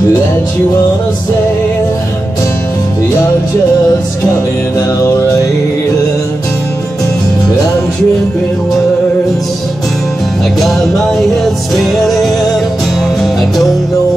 that you wanna say. You're just coming out right. I'm tripping words. I got my head spinning. I don't know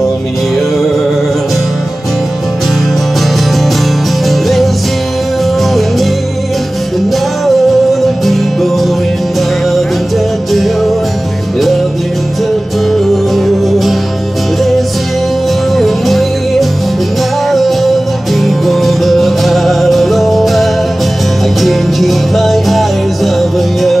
can't keep my eyes of you.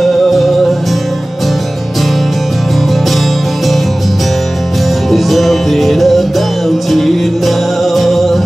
There's something about you now.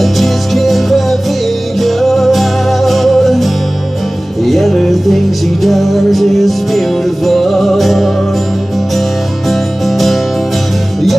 I just can't figure out. Everything she does is beautiful.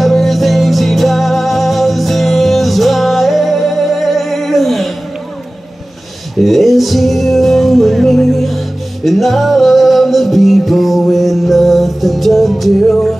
Everything she does is right It's you and me. And all of the people with nothing to do.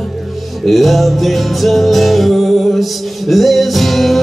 Nothing to lose. There's you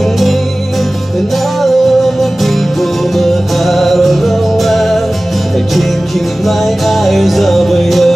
and me And all of the people But I don't know why. I can't keep my eyes off you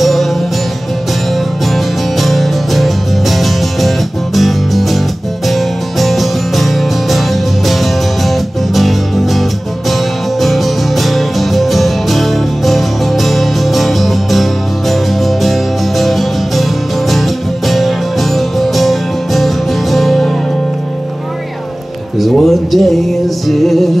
Cause what day is it?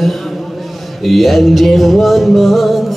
And in one month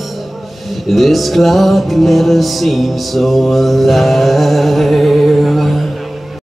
This clock never seems so alive